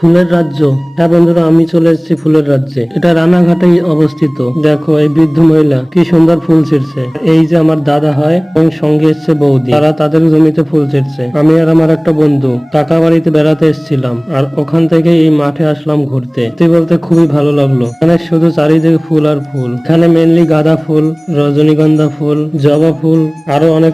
ফুলের রাজ্য। হ্যাঁ বন্ধুরা, আমি চলে এসেছি ফুলের রাজ্যে। এটা রানাঘাটেই অবস্থিত। দেখো, এই বৃদ্ধ মহিলা কি সুন্দর ফুল ছিঁড়ছে। এই যে আমার দাদা হয় এবং সঙ্গে এসছে বৌদি। তারা তাদের জমিতে ফুল ছিঁড়ছে। আমি আর আমার একটা বন্ধু কাকা বাড়িতে বেড়াতে এসেছিলাম। আর ওখান থেকে এই মাঠে আসলাম ঘুরতে। বলতে খুবই ভালো লাগল। এখানে শুধু চারিদিকে ফুল আর ফুল। এখানে মেনলি গাঁদা ফুল, রজনীগন্ধা ফুল, জবা ফুল, আরও অনেক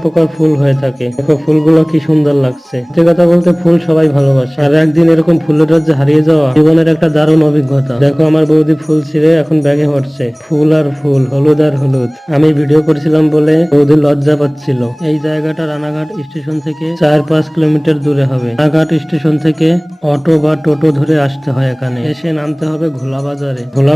প্রকার ফুল হয়ে থাকে। দেখো, ফুলগুলো কি সুন্দর লাগছে। সত্যি কথা বলতে ফুল সবাই ভালোবাসে। আর একদিন এরকম ফুলের রাজ্যে হারিয়ে যাওয়া জীবনের একটা দারুণ অভিজ্ঞতা। দেখো আমার বৌদি ফুল ছিঁড়ে এখন ব্যাগে ভরছে। ফুল আর ফুল, হলুদ আর হলুদ। আমি ভিডিও করেছিলাম বলে বৌদি লজ্জা পাচ্ছিল। এই জায়গাটা রানাঘাট স্টেশন থেকে চার পাঁচ কিলোমিটার দূরে হবে। রানাঘাট স্টেশন থেকে অটো বা টোটো ধরে আসতে হয় এখানে। এসে নামতে হবে ঘোলা বাজারে। ঘোলা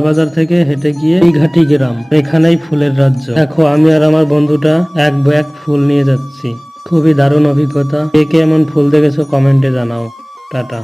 বাজার থেকে হেঁটে গিয়ে ঘাটি গ্রাম। এখানেই ফুলের রাজ্য। দেখো আমি আর আমার বন্ধুটা এক ব্যাগ ফুল নিয়ে যাচ্ছি। খুবই দারুণ অভিজ্ঞতা। কে কে এমন ফুল দেখেছ কমেন্টে জানাও। টাটা।